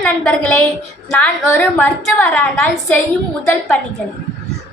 நண்பர்களே நான் ஒரு மருத்துவரானால் செய்யும் முதல் பணிகள்.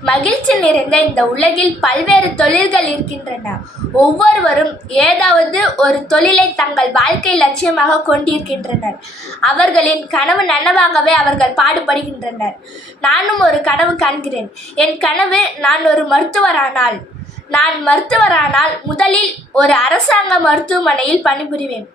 மகிழ்ச்சி நிறைந்த இந்த உலகில் பல்வேறு தொழில்கள் இருக்கின்றன. ஒவ்வொருவரும் ஏதாவது ஒரு தொழிலை தங்கள் வாழ்க்கை லட்சியமாக கொண்டிருக்கின்றனர். அவர்களின் கனவு நனவாகவே அவர்கள் பாடுபடுகின்றனர். நானும் ஒரு கனவு காண்கிறேன். என் கனவு நான் ஒரு மருத்துவரானால். நான் மருத்துவரானால் முதலில் ஒரு அரசாங்க மருத்துவமனையில் பணிபுரிவேன்.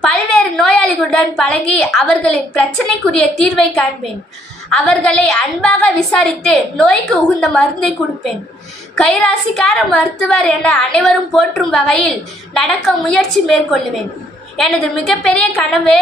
பல்வேறு நோயாளிகளுடன் பழகி அவர்களின் பிரச்சனைக்குரிய தீர்வை காண்பேன். அவர்களை அன்பாக விசாரித்து நோய்க்கு உகுந்த மருந்தை கொடுப்பேன். கைராசிக்கார மருத்துவர் என அனைவரும் போற்றும் வகையில் நடக்க முயற்சி மேற்கொள்ளுவேன். எனது மிகப்பெரிய கனவு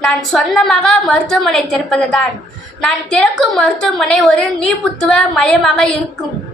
நான் சொந்தமாக மருத்துவமனை திறப்பதுதான். நான் திறக்கும் மருத்துவமனை ஒரு நீபுத்துவ மையமாக இருக்கும்.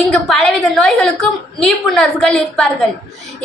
இங்கு பலவித நோய்களுக்கும் நிபுணர்கள் இருப்பார்கள்.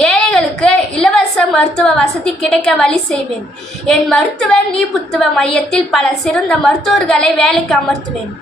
ஏழைகளுக்கு இலவச மருத்துவ வசதி கிடைக்க வழி செய்வேன். என் மருத்துவ நீப்புத்துவ மையத்தில் பல சிறந்த மருத்துவர்களை வேலைக்கு அமர்த்துவேன்.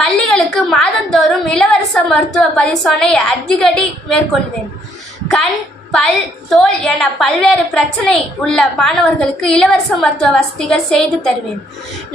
பள்ளிகளுக்கு மாதந்தோறும் இலவச மருத்துவ பரிசோதனை அதிகடி மேற்கொள்வேன். கண் பல் தோல் என பல்வேறு பிரச்சனை உள்ள மாணவர்களுக்கு இலவச மருத்துவ வசதிகள் செய்து தருவேன்.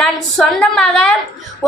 நான் சொந்தமாக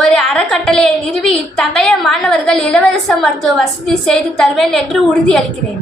ஒரு அறக்கட்டளையை நிறுவி இத்தகைய மாணவர்கள் இலவச மருத்துவ வசதி செய்து தருவேன் என்று உறுதியளிக்கிறேன்.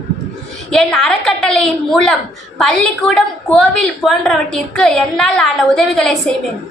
என் அறக்கட்டளையின் மூலம் பள்ளிக்கூடம் கோவில் போன்றவற்றிற்கு என்னால் ஆன உதவிகளை செய்வேன்.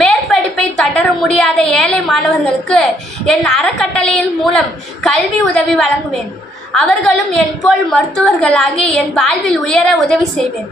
மேற்படிப்பை தொடர முடியாத ஏழை மாணவர்களுக்கு என் அறக்கட்டளையின் மூலம் கல்வி உதவி வழங்குவேன். அவர்களும் என் போல் மருத்துவர்களாகி என் வாழ்வில் உயர உதவி செய்வேன்.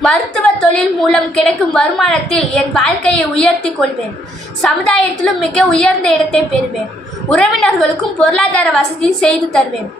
மருத்துவ தொழில் மூலம் கிடைக்கும் வருமானத்தில் என் வாழ்க்கையை உயர்த்தி கொள்வேன். சமுதாயத்திலும் மிக உயர்ந்த இடத்தை பெறுவேன். உறவினர்களுக்கும் பொருளாதார வசதி செய்து தருவேன்.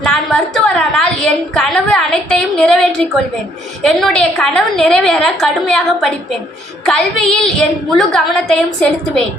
நான் மருத்துவரானால் என் கனவு அனைத்தையும் நிறைவேற்றிக் கொள்வேன். என்னுடைய கனவு நிறைவேற கடுமையாக படிப்பேன். கல்வியில் என் முழு கவனத்தையும் செலுத்துவேன்.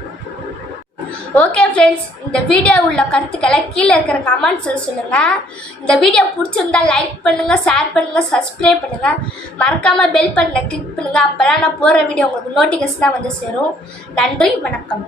ஓகே ஃப்ரெண்ட்ஸ் இந்த வீடியோ உள்ள கருத்துக்களை கீழே இருக்கிற கமெண்ட்ஸில் சொல்லுங்கள் இந்த வீடியோ பிடிச்சிருந்தா லைக் பண்ணுங்கள் ஷேர் பண்ணுங்கள் சப்ஸ்கிரைப் பண்ணுங்கள் மறக்காமல் பெல் பட்டனை கிளிக் பண்ணுங்கள் அப்போ நான் போகிற வீடியோ உங்களுக்கு நோட்டிஃபிகேஷன் தான் வந்து சேரும். நன்றி வணக்கம்.